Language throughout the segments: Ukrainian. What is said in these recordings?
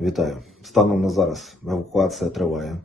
Вітаю. Станом на зараз евакуація триває.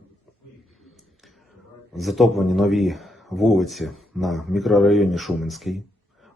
Затоплені нові вулиці на мікрорайоні Шуменський.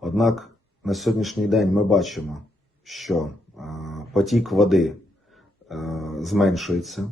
Однак на сьогоднішній день ми бачимо, що потік води зменшується,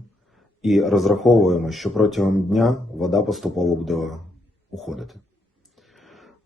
і розраховуємо, що протягом дня вода поступово буде уходити.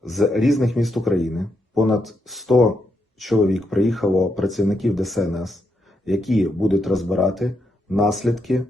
З різних міст України понад 100 чоловік приїхало працівників ДСНС, які будуть розбирати наслідки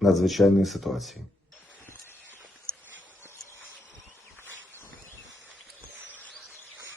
надзвичайної ситуації.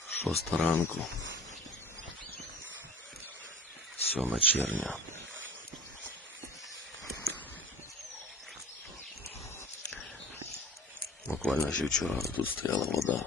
Шоста ранку. 7 червня. Буквально ще вчора тут стояла вода.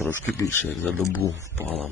Трошки більше, як за добу впала.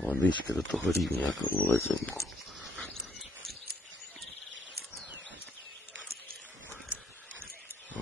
Водичка до того рівня, яка була взимку.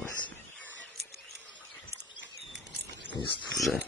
Ось. Міст вже.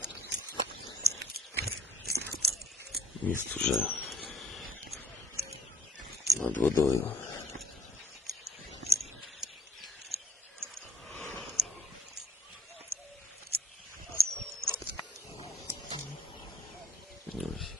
Міст вже над водою. Ось.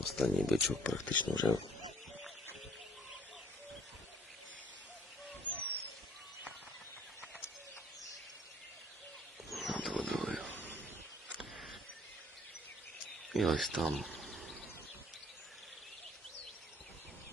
Останній бичок практично вже над водою. І ось там,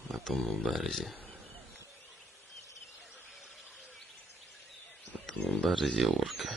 на тому березі. На тому березі орки.